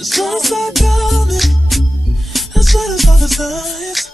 The sun's coming. Try to stop the signs.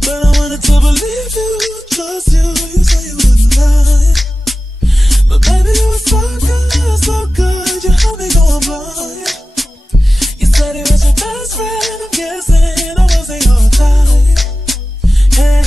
But I wanted to believe you, trust you. You say you wouldn't lie. But baby, you were so good, so good. You had me going blind. You said he was your best friend. I'm guessing I wasn't your type. Hey,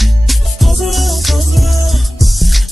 goes around, around.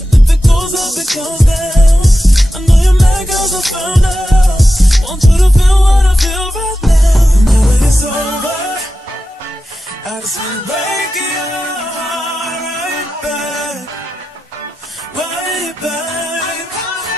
And if it goes up, it comes down. I know mad 'cause I found out.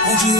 I just.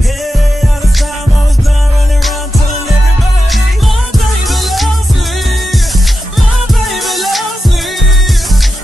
Yeah, all this time I was blind, running around telling everybody my baby loves me. My baby loves me.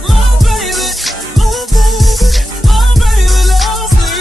My baby, my baby, my baby loves me.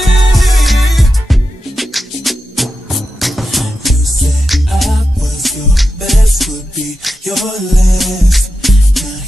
You said I was your best, would be your last.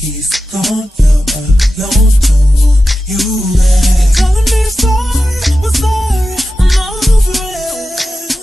He's gone, you're alone, don't want you back. You're telling me sorry, but sorry, I'm over it.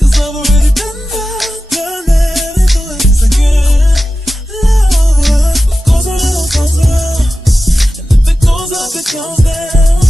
Cause I've already been there, done that, and do it again. Love, what goes around, comes around. And if it goes up, it comes down.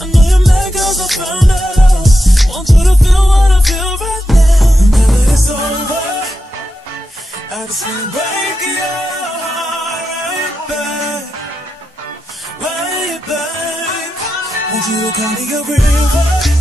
I know you're mad 'cause I found out. Want you to feel what I feel right now. Now that it's over, I just wanna break your heart Want you call me a river.